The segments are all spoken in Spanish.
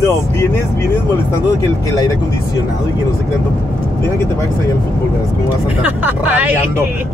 No, vienes, vienes molestando que el, que el aire acondicionado y que no sé qué tanto. Deja que te vayas allá al fútbol, verás cómo vas a andar rabiando. Ay,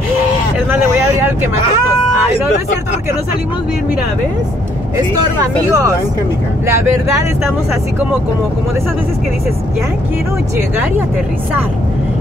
es más, le voy a abrir al quemacocos. Ay, no, no es cierto porque no salimos bien, mira, ¿ves? Estorba, sales amigos. blanca, mija. La verdad estamos así como, como, como de esas veces que dices, ya quiero llegar y aterrizar.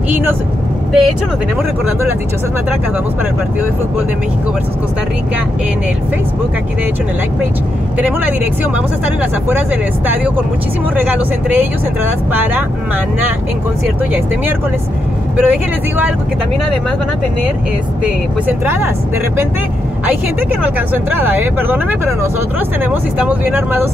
Y nos, de hecho, nos tenemos recordando las dichosas matracas. Vamos para el partido de fútbol de México versus Costa Rica en el Facebook, aquí de hecho en el like page. Tenemos la dirección, vamos a estar en las afueras del estadio con muchísimos regalos, entre ellos entradas para Maná en concierto ya este miércoles. Pero déjenles digo algo, que también además van a tener este, pues entradas. De repente hay gente que no alcanzó entrada, ¿eh? perdóname, pero nosotros tenemos y estamos bien armados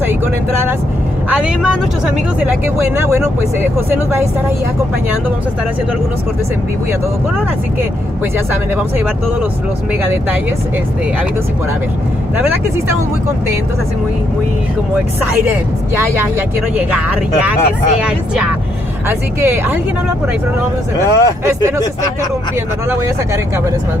ahí con entradas. Además, nuestros amigos de La Que Buena, bueno, pues eh, José nos va a estar ahí acompañando, vamos a estar haciendo algunos cortes en vivo y a todo color, así que pues ya saben, le vamos a llevar todos los, los mega detalles este, habidos y por haber. La verdad que sí estamos muy contentos, así muy, muy como excited, ya, ya, ya quiero llegar, ya, que sea ya. Así que alguien habla por ahí, pero no vamos a sacar. Este nos está interrumpiendo, no la voy a sacar en cámara, es más,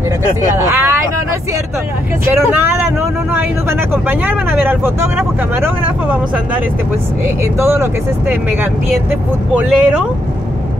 mira, castigada. Ay, no, no es cierto. Pero nada, no, no, no, ahí nos van a acompañar, van a ver al fotógrafo, camarógrafo, vamos a andar este, pues, eh, en todo lo que es este mega ambiente futbolero.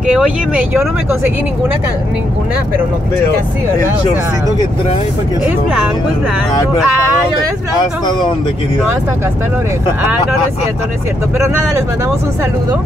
Que óyeme, yo no me conseguí ninguna, ninguna, pero no Pero así, ¿verdad? el O sea, shortcito que trae para que es blanco, es blanco. ¿hasta Ay, dónde? es blanco. ¿Hasta dónde, querida? No, hasta acá está la oreja. Ah, no, no es cierto, no es cierto. Pero nada, les mandamos un saludo.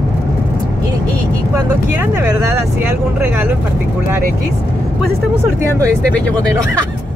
Y, y- y cuando quieran de verdad así algún regalo en particular X, pues estamos sorteando este bello modelo.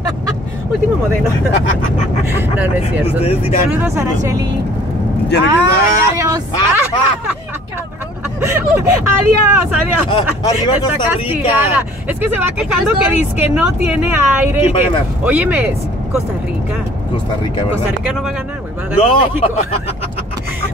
Último modelo. no, no es cierto. Dirán- Saludos, Araceli. Ya Ay, adiós. Adiós, adiós. Ah, arriba Está Costa Rica. castigada. Es que se va quejando que dice que no tiene aire. ¿Quién va a ganar? Óyeme, Costa Rica. Costa Rica, ¿verdad? Costa Rica no va a ganar, güey, va a ganar No. México.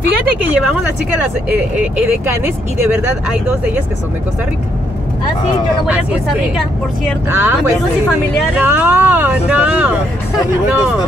Fíjate que llevamos las chicas las eh, eh, edecanes y de verdad hay dos de ellas que son de Costa Rica. Ah, sí, yo no voy a Así es Costa que- Rica, por cierto. Ah, pues Amigos sí. y familiares. No, no. No,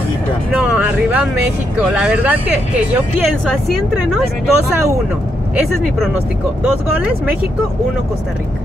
no, arriba México. La verdad que, que yo pienso así entre nos, Pero en el 2 a mapa. 1. Ese es mi pronóstico. Dos goles, México, uno Costa Rica.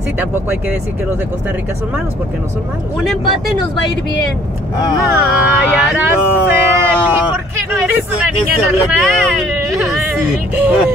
Sí, tampoco hay que decir que los de Costa Rica son malos, porque no son malos. Un empate nos va a ir bien. Ay, Araceli, no. ¿por qué que niña se había normal? quedado pie, sí.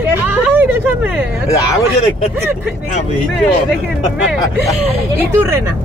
Ay, déjame. Ya, voy a dejar Déjenme. ¿Y tú, Rena?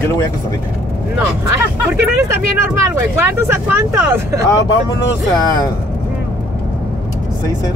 Yo le voy a Costa Rica. No. Ay, ¿Por qué no eres también normal, güey? ¿Cuántos a cuántos? Ah, vámonos a 6-0.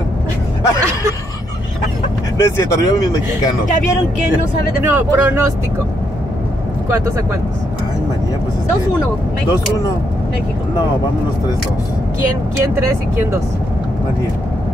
no es cierto, arriba mis mexicanos. ¿Ya vieron quién no sabe de No, fútbol? pronóstico. ¿Cuántos a cuántos? Ay, María, pues es que- 2-1, México. 2-1. México. No, vámonos 3-2. ¿Quién, quién tres y quién dos? María.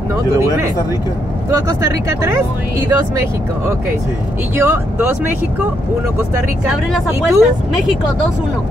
No, Yo tú le voy dime. a Costa Rica. Tú a Costa Rica tres Ay. y dos México, ok. Sí. Y yo dos México, uno Costa Rica. Se abren las ¿Y tú? apuestas. México, 2-1.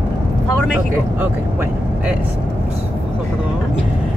Favor México. Ok, ok, bueno. Es...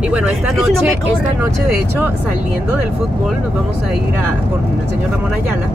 Y bueno, esta si noche, no esta noche de hecho, saliendo del fútbol, nos vamos a ir a, con el señor Ramón Ayala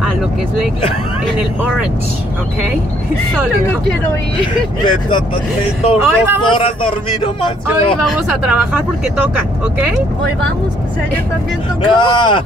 a lo que es Legui en el Orange, ¿ok? Sólido. No quiero ir. Hoy dos vamos- horas dormir nomás. yo. Hoy vamos a trabajar porque tocan, ¿ok? Hoy vamos, pues ayer también tocó. Ah.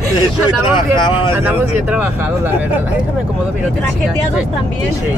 De hecho, hoy Andamos bien, andamos bien trabajados, la verdad. Déjame acomodo mi. Trajeteados Sí. también. Sí.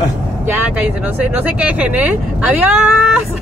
Ya, cállense, no se, no se quejen, ¿eh? ¡Adiós!